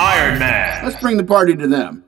Iron Man. Let's bring the party to them.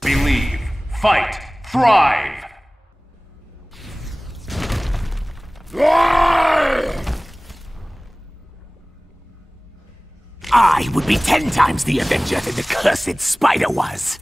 Believe. Fight. Thrive. I would be ten times the Avenger than the cursed spider was.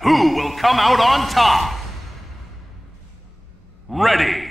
Who will come out on top? Ready.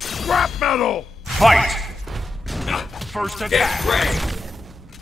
Scrap metal! Fight. First attack. Ray!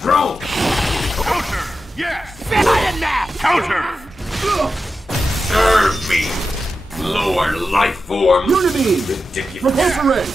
Drone! Counter. Yes. Iron Man! Counter. Serve me! Lower life form! Unibeam! Ridiculous! Repulsor ray!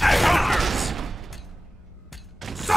Counters.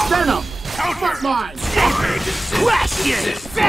Venom! Counter. Frontline! Crash you! Bang! Great.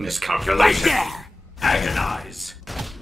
Miscalculation! There! Agonize!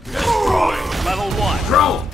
Destroy! Level one. Drone!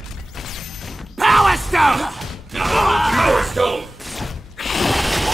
Power Stone! Power Stone!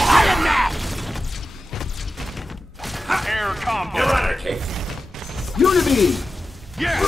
Iron Man! Air combo. Eradicate! Unibeam! Yes.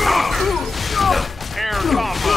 Air combo.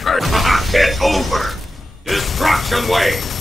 Curse! It's over! Destruction Wave!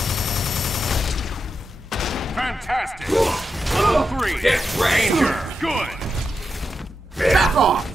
Fantastic. Level three. Death Ray! Danger. Good. Back off!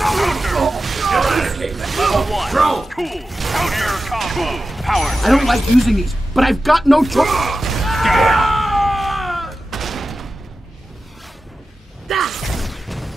Eradicate! Level one. Drone! Cool. Air combo. Power. I don't like using these, but I've got no choice!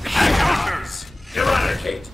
Counters. Eradicate!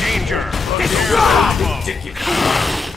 Danger. Combo. Ridiculous!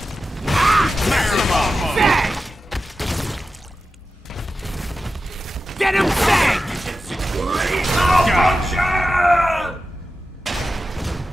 Malfunction!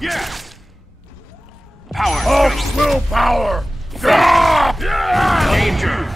Yes. Power. Danger.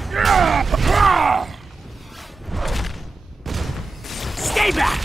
Stay back!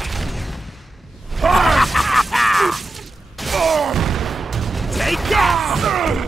Take it!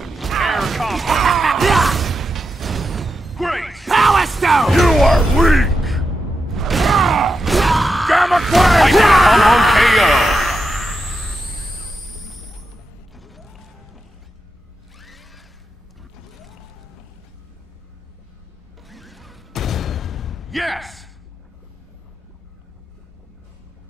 Yes!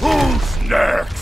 Who's next?